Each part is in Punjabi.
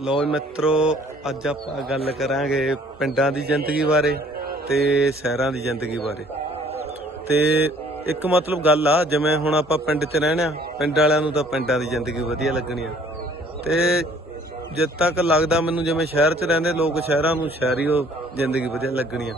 ਲੋ ਮਿੱਤਰੋ, ਅੱਜ ਆਪਾਂ ਗੱਲ ਕਰਾਂਗੇ ਪਿੰਡਾਂ ਦੀ ਜ਼ਿੰਦਗੀ ਬਾਰੇ ਤੇ ਸ਼ਹਿਰਾਂ ਦੀ ਜ਼ਿੰਦਗੀ ਬਾਰੇ। ਤੇ ਇੱਕ ਮਤਲਬ ਗੱਲ ਆ, ਜਿਵੇਂ ਹੁਣ ਆਪਾਂ ਪਿੰਡ 'ਚ ਰਹਿੰਦੇ ਆ, ਪਿੰਡ ਵਾਲਿਆਂ ਨੂੰ ਤਾਂ ਪਿੰਡਾਂ ਦੀ ਜ਼ਿੰਦਗੀ ਵਧੀਆ ਲੱਗਣੀ ਆ। ਤੇ ਜਦ ਤੱਕ ਲੱਗਦਾ ਮੈਨੂੰ ਜਿਵੇਂ ਸ਼ਹਿਰ 'ਚ ਰਹਿੰਦੇ ਲੋਕ ਸ਼ਹਿਰਾਂ ਨੂੰ ਸ਼ਹਿਰੀ ਉਹ ਜ਼ਿੰਦਗੀ ਵਧੀਆ ਲੱਗਣੀ ਆ।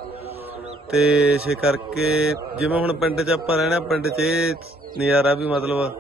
ਤੇ ਇਸੇ ਕਰਕੇ ਜਿਵੇਂ ਹੁਣ ਪਿੰਡ 'ਚ ਆਪਾਂ ਰਹਿਣਾ, ਪਿੰਡ 'ਚ ਇਹ ਨਜ਼ਾਰਾ ਵੀ ਮਤਲਬ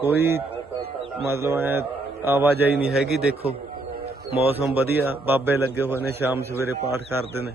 ਕੋਈ ਮਤਲਬ ਐ ਆਵਾਜਾਈ ਨਹੀਂ ਹੈਗੀ, ਦੇਖੋ। ਮੌਸਮ ਵਧੀਆ, ਬਾਬੇ ਲੱਗੇ ਹੋਏ ਨੇ, ਸ਼ਾਮ ਸਵੇਰੇ ਪਾਠ ਕਰਦੇ ਨੇ।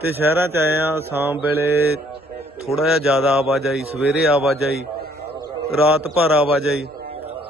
ਤੇ ਸ਼ਹਿਰਾਂ 'ਚ ਆਏ ਆ, ਸ਼ਾਮ ਵੇਲੇ ਥੋੜਾ ਜਿਹਾ ਜ਼ਿਆਦਾ ਆਵਾਜਾਈ ਸਵੇਰੇ ਆਵਾਜਾਈ ਰਾਤ ਭਰ ਆਵਾਜਾਈ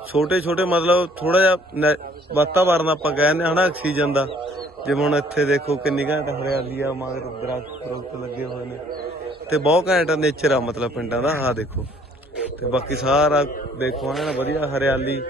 ਛੋਟੇ ਛੋਟੇ ਮਤਲਬ ਥੋੜਾ ਜਿਹਾ ਵਾਤਾਵਰਨ ਆਪਾਂ ਕਹਿੰਦੇ ਹਾਂ ਨਾ ਆਕਸੀਜਨ ਦਾ। ਜਿਵੇਂ ਹੁਣ ਇੱਥੇ ਦੇਖੋ ਕਿੰਨੀ ਘੈਂਟ ਹਰਿਆਲੀ ਆ, ਮਗਰ ਦਰਖਤ ਦਰਖਤ ਲੱਗੇ ਹੋਏ ਨੇ। ਤੇ ਬਹੁਤ ਘੈਂਟ ਨੇਚਰ ਆ ਮਤਲਬ ਪਿੰਡਾਂ ਦਾ, ਆਹ ਦੇਖੋ। ਤੇ ਬਾਕੀ ਸਾਰਾ ਦੇਖੋ, ਐਨ ਵਧੀਆ ਹਰਿਆਲੀ।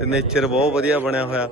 ਤੇ ਨੇਚਰ ਬਹੁਤ ਵਧੀਆ ਬਣਿਆ ਹੋਇਆ।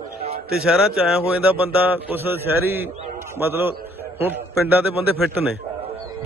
ਤੇ ਸ਼ਹਿਰਾਂ ਚ ਆਇਆ ਹੋ ਜਾਂਦਾ ਬੰਦਾ ਕੁਛ ਸ਼ਹਿਰੀ ਮਤਲਬ ਹੁਣ ਪਿੰਡਾਂ ਦੇ ਬੰਦੇ ਫਿੱਟ ਨੇ।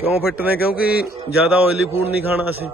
ਕਿਉਂ ਫਿੱਟ ਨੇ? ਕਿਉਂਕਿ ਜ਼ਿਆਦਾ ਆਇਲੀ ਫੂਡ ਨਹੀਂ ਖਾਣਾ ਅਸੀਂ।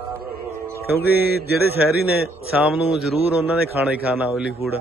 ਕਿਉਂਕਿ ਜਿਹੜੇ ਸ਼ਹਿਰੀ ਨੇ, ਸ਼ਾਮ ਨੂੰ ਜ਼ਰੂਰ ਉਹਨਾਂ ਨੇ ਖਾਣਾ ਹੀ ਖਾਣਾ ਆਇਲੀ ਫੂਡ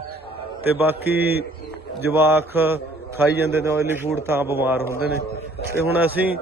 ਤੇ ਬਾਕੀ ਜਵਾਕ ਖਾਈ ਜਾਂਦੇ ਨੇ ਆਇਲੀ ਫੂਡ ਤਾਂ ਬਿਮਾਰ ਹੁੰਦੇ ਨੇ। ਤੇ ਹੁਣ ਅਸੀਂ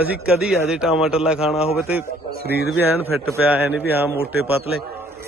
ਅਸੀਂ ਕਦੀ ਆ ਜੇ ਟਮਾਟਰਲਾ ਖਾਣਾ ਹੋਵੇ ਤੇ ਸਰੀਰ ਵੀ ਐਨ ਫਿੱਟ ਪਿਆ ਐ ਨਹੀਂ ਵੀ ਹਾਂ ਮੋਟੇ ਪਤਲੇ,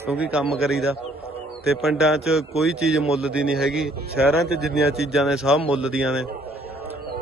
ਕਿਉਂਕਿ ਕੰਮ ਕਰੀਦਾ। ਤੇ ਪਿੰਡਾਂ 'ਚ ਕੋਈ ਚੀਜ਼ ਮੁੱਲ ਦੀ ਨਹੀਂ ਹੈਗੀ। ਸ਼ਹਿਰਾਂ 'ਚ ਜਿੰਨੀਆਂ ਚੀਜ਼ਾਂ ਨੇ ਸਭ ਮੁੱਲ ਦੀਆਂ ਨੇ।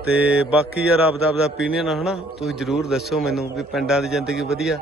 ਤੇ ਬਾਕੀ ਯਾਰ ਆਪਦਾ ਆਪਦਾ opinion ਆ ਹਨਾ, ਤੁਸੀਂ ਜਰੂਰ ਦੱਸੋ ਮੈਨੂੰ ਵੀ ਪਿੰਡਾਂ ਦੀ ਜ਼ਿੰਦਗੀ ਵਧੀਆ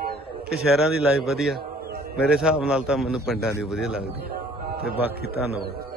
ਕਿ ਸ਼ਹਿਰਾਂ ਦੀ ਲਾਈਫ ਵਧੀਆ। ਮੇਰੇ ਹਿਸਾਬ ਨਾਲ ਤਾਂ ਮੈਨੂੰ ਪਿੰਡਾਂ ਦੀ ਵਧੀਆ ਲੱਗਦੀ ਤੇ ਬਾਕੀ ਧੰਨਵਾਦ।